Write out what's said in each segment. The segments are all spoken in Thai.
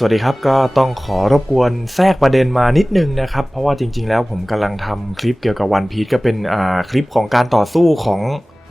สวัสดีครับก็ต้องขอรบกวนแทรกประเด็นมานิดนึงนะครับ เพราะว่าจริง ๆ แล้วผมกำลังทำคลิปเกี่ยวกับวันพี e ก็เป็นอ่าคลิปของการต่อสู้ของ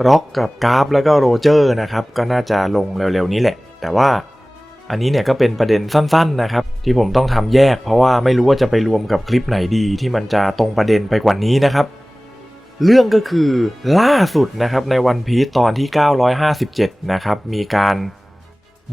ร็อกกับกราฟแล้วก็โรเจอร์นะครับ ก็น่าจะลงเร็วๆนี้แหละ แต่ว่าอันนี้เนี่ยก็เป็นประเด็นสั้น ๆนะครับ ที่ผมต้องทำแยก เพราะว่าไม่รู้ว่าจะไปรวมกับคลิปไหนดี ที่มันจะตรงประเด็นไปกว่านี้นะครับ เรื่องก็คือล่าสุดนะครับในวันพี e ตอนที่ 957 นะครับมีการ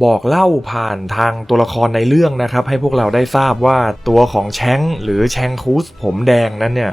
บอกเล่าผ่านทางตัวละครในเรื่องนะครับ ให้พวกเราได้ทราบว่าตัวของแชงหรือแชงคูสผมแดงนั้นเนี่ย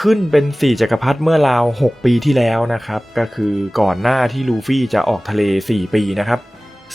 ขึ้นเป็น4จักรพรรดิเมื่อราว 6 ปีที่แล้วนะครับ ก็คือก่อนหน้าที่ลูฟี่จะออกทะเล 4 ปีนะครับ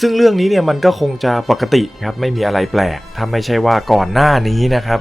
ซึ่งเรื่องนี้เนี่ยมันก็คงจะปกติครับไม่มีอะไรแปลกถ้าไม่ใช่ว่าก่อนหน้านี้นะครับ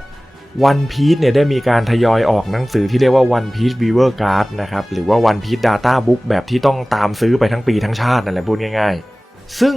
วันพีซเนี่ยได้มีการทยอยออกหนังสือที่เรียกว่า One Piece Weaver Guard นะครับหรือว่า One Piece Data Book แบบที่ต้องตามซื้อไปทั้งปีทั้งชาตินั่นแหละพูดง่าย ๆ ซึ่ง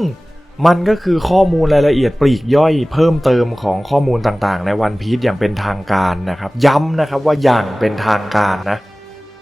มันก็คือข้อมูลรายละเอียดปลีกย่อยเพิ่มเติมของข้อมูลต่างๆ ในวันพี e อย่างเป็นทางการนะครับ ย้ำนะครับว่าอย่างเป็นทางการนะ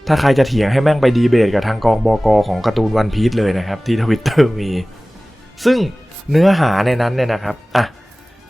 ถ้าใครจะเถียงให้แม่งไปดีเบตกับทางกองบกของการ์ตูนวันพี e เลยนะครับ ที่ทวิตเตอร์มี ซึ่งเนื้อหาในนั้นเนี่ยนะครับอะ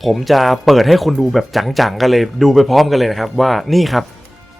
ผมจะเปิดให้คุณดูแบบจังๆกันเลยดูไปพร้อมกันเลยนะครับว่านี่ครับ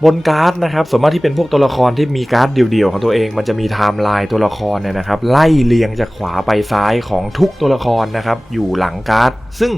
บนการ์ดนะครับส่วนมากที่เป็นพวกตัวละครที่มีการ์ดเดี่ยวๆของตัวเองมันจะมีไทม์ไลน์ตัวละครเนี่ยนะครับไล่เรียงจากขวาไปซ้ายของทุกตัวละครนะครับอยู่หลังการ์ด ซึ่ง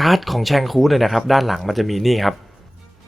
การ์ดของแชงคูเนี่ยนะครับด้านหลังมันจะมีนี่ครับ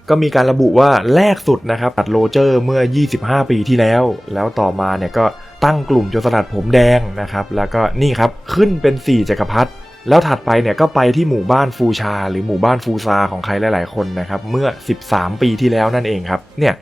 ก็มีการระบุว่าแรกสุดนะครับตัดโรเจอร์เมื่อ 25 ปีที่แล้ว แล้วต่อมาเนี่ยก็ตั้งกลุ่มโจรสลัดผมแดงนะครับแล้วก็นี่ครับขึ้นเป็น 4จักรพรรดิ แล้วถัดไปเนี่ยก็ไปที่หมู่บ้านฟูชา หรือหมู่บ้านฟูซาของใครหลาย ๆ คนนะครับ เมื่อ 13 ปีที่แล้วนั่นเองครับ เนี่ย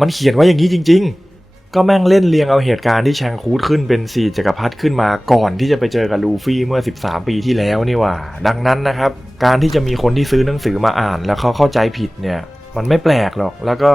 มันเขียนไว้อย่างนี้จริง ๆ ก็แม่งเล่นเรียงเอาเหตุการณ์ที่แชงคูดขึ้นเป็น4จักรพรรดิขึ้นมาก่อนที่จะไปเจอกับลูฟี่เมื่อ 13 ปีที่แล้วนี่ว่า ดังนั้นนะครับ การที่จะมีคนที่ซื้อหนังสือมาอ่าน แล้วเขาเข้าใจผิดเนี่ย มันไม่แปลกหรอก แล้วก็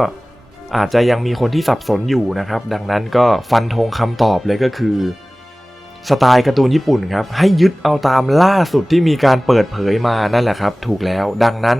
อาจจะยังมีคนที่สับสนอยู่นะครับ ดังนั้นก็ฟันธงคำตอบเลยก็คือ สไตล์การ์ตูนญี่ปุ่นครับให้ยึดเอาตามล่าสุดที่มีการเปิดเผยมานั่นแหละครับถูกแล้วดังนั้น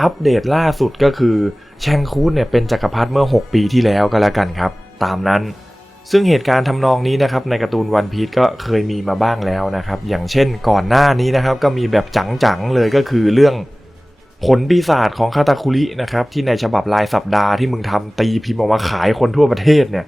อัปเดตล่าสุดก็คือแชงคูดเนี่ยเป็นจักรพรรดิเมื่อ 6 ปีที่แล้วก็แล้วกันครับ ตามนั้น ซึ่งเหตุการณ์ทำนองนี้นะครับในการ์ตูนวันพี e ก็เคยมีมาบ้างแล้วนะครับ อย่างเช่นก่อนหน้านี้นะครับก็มีแบบจังๆเลยก็คือเรื่องผลปีศาจของคาตาคุรินะครับที่ในฉบับรายสัปดาห์ที่มึงทำตีพิมพ์ออกมาขายคนทั่วประเทศเนี่ย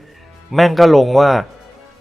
แม่งก็ลงว่า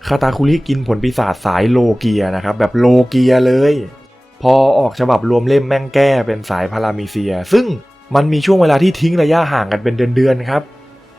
คาตาคุริกินผลปีศาจสายโลเกียนะครับ แบบโลเกียเลย พอออกฉบับรวมเล่มแม่งแก้เป็นสายพารามิเซีย ซึ่งมันมีช่วงเวลาที่ทิ้งระยะห่างกันเป็นเดือนๆครับ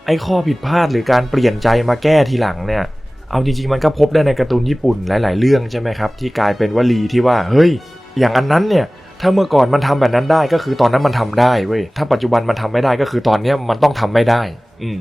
ไอ้ข้อผิดพลาดหรือการเปลี่ยนใจมาแก้ทีหลังเนี่ย เอาจริงๆมันก็พบได้ในการ์ตูนญี่ปุ่นหลาย ๆ เรื่องใช่ไหมครับ ที่กลายเป็นวลีที่ว่า เฮ้ย อย่างอันนั้นเนี่ย ถ้าเมื่อก่อนมันทำแบบนั้นได้ก็คือตอนนั้นมันทำได้เว้ย ถ้าปัจจุบันมันทำไม่ได้ก็คือตอนเนี้ยมันต้องทำไม่ได้ อืม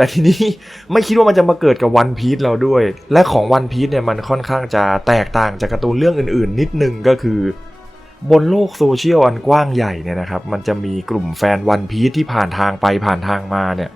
แต่ทีนี้ไม่คิดว่ามันจะมาเกิดกับวันพี e เราด้วย และของวันพี e เนี่ยมันค่อนข้างจะแตกต่างจากการ์ตูนเรื่องอื่นๆ นิดนึงก็คือบนโลกโซเชียลอันกว้างใหญ่เนี่ยนะครับมันจะมีกลุ่มแฟนวันพี e ที่ผ่านทางไปผ่านทางมาเนี่ย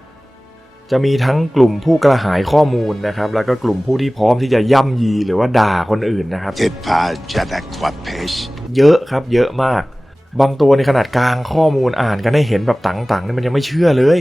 จะมีทั้งกลุ่มผู้กระหายข้อมูลนะครับ แล้วก็กลุ่มผู้ที่พร้อมที่จะย่ำยีหรือว่าด่าคนอื่นนะครับ Typa Jadaquapesh. เยอะครับเยอะมาก บางตัวในขนาดกลางข้อมูลอ่านกันให้เห็นแบบต่างๆนี่มันยังไม่เชื่อเลย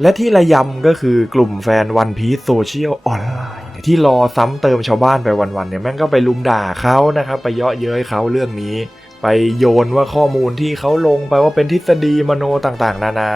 และที่ระยำก็คือกลุ่มแฟนวันพีซโซเชียลออนไลน์ที่รอซ้ำเติมชาวบ้านไปวันๆเนี่ยแม่งก็ไปลุมด่าเขานะครับไปเยาะเย้ยเขาเรื่องนี้ ไปโยนว่าข้อมูลที่เขาลงไปว่าเป็นทฤษฎีมโนต่างๆ นานา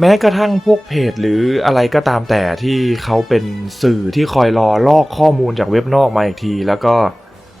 แม้กระทั่งพวกเพจหรืออะไรก็ตามแต่ที่เขาเป็นสื่อที่คอยรอลอกข้อมูลจากเว็บนอกมาอีกที แล้วก็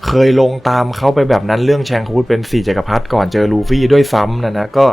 เคยลงตามเขาไปแบบนั้นเรื่องแชงคูดเป็นสี่จักรพรรดิก่อนเจอลูฟี่ด้วยซ้ำนะนะก็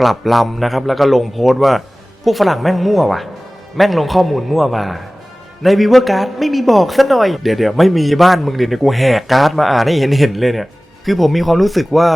กลับลำนะครับแล้วก็ลงโพสต์ว่า วกฝรั่งแม่งมั่วว่ะ แม่งลงข้อมูลมั่วมา ในวีเวอร์การ์ดไม่มีบอกซะหน่อย เดี๋ยวเดี๋ยวไม่มีบ้านมึงเดี๋ยวกูแหกการ์ดมาอ่านให้เห็นเห็นๆเลยเนี่ย คือผมมีความรู้สึกว่า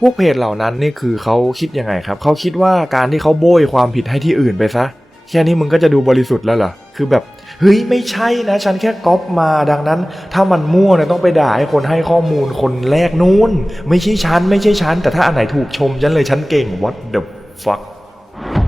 พวกเพจเหล่านั้นนี่คือเขาคิดยังไงครับ เขาคิดว่าการที่เขาโบยความผิดให้ที่อื่นไปซะ แค่นี้มึงก็จะดูบริสุทธิ์แล้วเหรอ คือแบบ เฮ้ยไม่ใช่นะ ฉันแค่ก๊อปมาดังนั้น ถ้ามันมั่วเนี่ยต้องไปด่าให้คนให้ข้อมูลคนแรกนู้น ไม่ใช่ฉันไม่ใช่ฉันแต่ถ้าอันไหนถูกชมฉันเลยฉันเก่ง what the fuck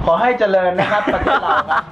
ขอให้เจริญนะครับประเทศเราครับ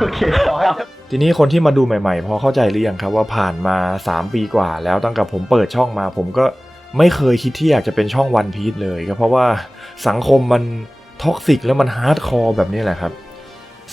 โอเคขอให้ทีนี้คนที่มาดูใหม่ๆ พอเข้าใจหรือยังครับว่าผ่านมา 3 ปีกว่า แล้วตั้งแต่ผมเปิดช่องมา ผมก็ไม่เคยคิดที่อยากจะเป็นช่องวันพี e เลยก็เพราะว่าสังคมมันท็อกซิกแล้วมันฮาร์ดคอร์แบบนี้แหละครับ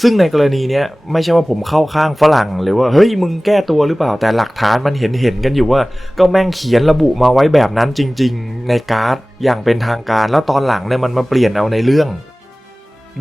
ซึ่งในกรณีเนี้ยไม่ใช่ว่าผมเข้าข้างฝรั่งหรือว่าเฮ้ยมึงแก้ตัวหรือเปล่าแต่หลักฐานมันเห็นเห็นกันอยู่ว่า ก็แม่งเขียนระบุมาไว้แบบนั้นจริง ๆ ในการ์ดอย่างเป็นทางการแล้วตอนหลังเนี่ยมันมาเปลี่ยนเอาในเรื่อง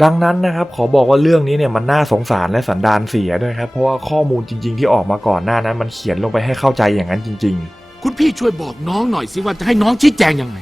ดังนั้นนะครับขอบอกว่าเรื่องนี้เนี่ยมันน่าสงสารและสันดานเสียด้วยครับเพราะว่าข้อมูลจริง ๆ ที่ออกมาก่อนหน้านั้น มันเขียนลงไปให้เข้าใจอย่างนั้นจริงๆคุณพี่ช่วยบอกน้องหน่อยสิว่าจะให้น้องชี้แจงยังไง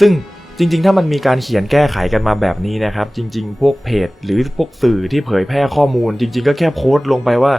ซึ่งจริง ๆ ถ้ามันมีการเขียนแก้ไขกันมาแบบนี้นะครับ จริง ๆ พวกเพจ หรือพวกสื่อที่เผยแพร่ข้อมูล จริง ๆ ก็แค่โพสต์ลงไปว่า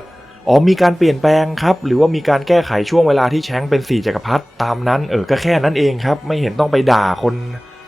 อ๋อมีการเปลี่ยนแปลงครับ หรือว่ามีการแก้ไขช่วงเวลาที่แช้งเป็นสี่จักรพรรดิตามนั้นเออก็แค่นั้นเองครับ ไม่เห็นต้องไปด่าคน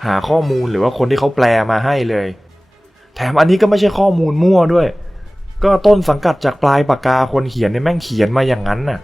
หาข้อมูลหรือว่าคนที่เขาแปลมาให้เลย แถมอันนี้ก็ไม่ใช่ข้อมูลมั่วด้วย ก็ต้นสังกัดจากปลายปากกาคนเขียนเนี่ยแม่งเขียนมาอย่างนั้นน่ะ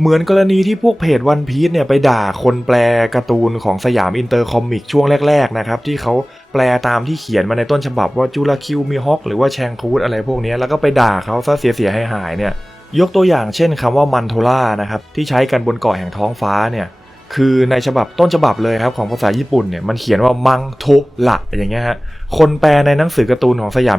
เหมือนกรณีที่พวกเพจวันพีซเนี่ยไปด่าคนแปลการ์ตูนของสยามอินเตอร์คอมิกช่วงแรกๆนะครับที่เขาแปลตามที่เขียนมาในต้นฉบับว่าจูราคิวมีฮอกหรือว่าแชงคูดอะไรพวกนี้แล้วก็ไปด่าเขาซะเสียๆหายๆเนี่ยยกตัวอย่างเช่นคำว่ามันโทล่านะครับที่ใช้กันบนเกาะแห่งท้องฟ้าเนี่ย คือในฉบับต้นฉบับเลยครับของภาษาญี่ปุ่นเนี่ยมันเขียนว่ามังโทละอย่างเงี้ยฮะคนแปลในหนังสือการ์ตูนของสยาม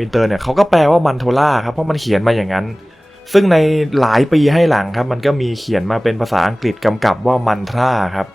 อินเตอร์เนี่ยเขาก็แปลว่ามันโทล่าครับเพราะมันเขียนมาอย่างนั้น ซึ่งในหลายปีให้หลังครับมันก็มีเขียนมาเป็นภาษาอังกฤษกำกับว่ามันทราครับ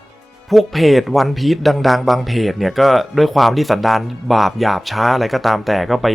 พวกเพจวันพีชดัง ๆ บางเพจเนี่ยก็ด้วยความที่สันดานบาปหยาบช้าอะไรก็ตามแต่ก็ไป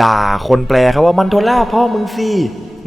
ด่าคนแปลเขาว่ามันโทล่าพ่อมึงสิ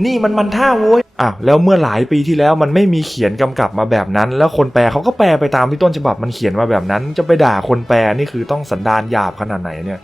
นี่มันมันท่าโว้ย อ้าวแล้วเมื่อหลายปีที่แล้วมันไม่มีเขียนกำกับมาแบบนั้น แล้วคนแปลเขาก็แปลไปตามที่ต้นฉบับมันเขียนมาแบบนั้น จะไปด่าคนแปลนี่คือต้องสันดานหยาบขนาดไหนเนี่ย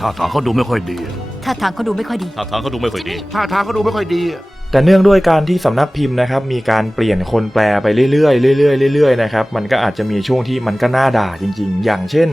ท่าทางเขาดูไม่ค่อยดีท่าทางเขาดูไม่ค่อยดี ท่าทางเขาดูไม่ค่อยดี ท่าทางเขาดูไม่ค่อยดี แต่เนื่องด้วยการที่สำนักพิมพ์นะครับมีการเปลี่ยนคนแปลไปเรื่อยๆเรื่อยๆเรื่อยๆนะครับมันก็อาจจะมีช่วงที่มันก็น่าด่าจริง ๆ อย่างเช่น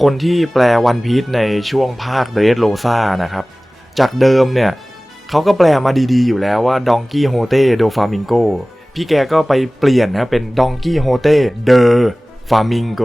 คนที่แปลวันพีชในช่วงภาคเดรสโ s ซ่านะครับจากเดิมเนี่ย เขาก็แปลมาดีๆอยู่แล้วว่าดองกี้โฮเต้โดฟามิงโกพี่แกก็ไปเปลี่ยนนะเป็นดองกี้โฮเต้เดอฟามิงโก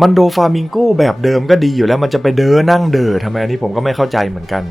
มันโดฟามิงโกแบบเดิมก็ดีอยู่แล้วมันจะไปเดอนั่งเดอทำไมอันนี้ผมก็ไม่เข้าใจเหมือนกัน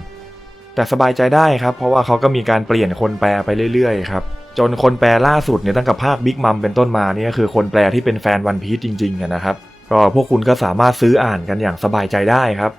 แต่สบายใจได้ครับ เพราะว่าเขาก็มีการเปลี่ยนคนแปลไปเรื่อยๆครับจนคนแปลล่าสุดเนี่ยตั้งแต่ภาคบิ๊กมัมเป็นต้นมาเนี่ยคือคนแปลที่เป็นแฟนวันพี e จริงๆนะครับก็พวกคุณก็สามารถซื้ออ่านกันอย่างสบายใจได้ครับ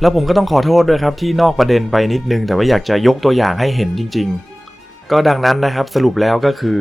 แล้วผมก็ต้องขอโทษด้วยครับที่นอกประเด็นไปนิดนึง แต่ว่าอยากจะยกตัวอย่างให้เห็นจริง ๆ ก็ดังนั้นนะครับสรุปแล้วก็คือ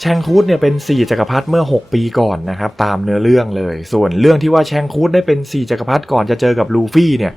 แชงคูดเนี่ยเป็น 4จักรพรรดิเมื่อ 6 ปีก่อนนะครับตามเนื้อเรื่องเลย ส่วนเรื่องที่ว่าแชงคูดได้เป็น 4จักรพรรดิก่อนจะเจอกับลูฟี่เนี่ย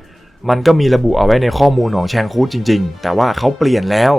มันก็มีระบุเอาไว้ในข้อมูลของแชงคูดจริง ๆ แต่ว่าเขาเปลี่ยนแล้ว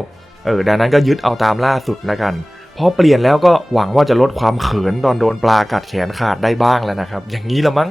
เออดังนั้นก็ยึดเอาตามล่าสุดแล้วกันพอเปลี่ยนแล้วก็หวังว่าจะลดความเขินตอนโดนปลากัดแขนขาดได้บ้างแล้วนะครับ อย่างนี้ละมั้ง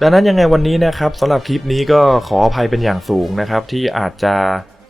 ดังนั้นยังไงวันนี้นะครับสำหรับคลิปนี้ก็ขออภัยเป็นอย่างสูงนะครับที่อาจจะ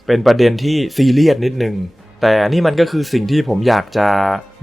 เป็นประเด็นที่ซีเรียสนิดนึงแต่นี่มันก็คือสิ่งที่ผมอยากจะ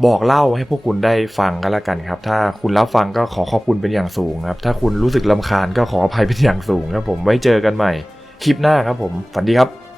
บอกเล่าให้พวกคุณได้ฟังกันละกันครับ ถ้าคุณรับฟังก็ขอขอบคุณเป็นอย่างสูงครับ ถ้าคุณรู้สึกลำคาญก็ขออภัยเป็นอย่างสูงครับผมไว้เจอกันใหม่ คลิปหน้าครับผม ฝันดีครับ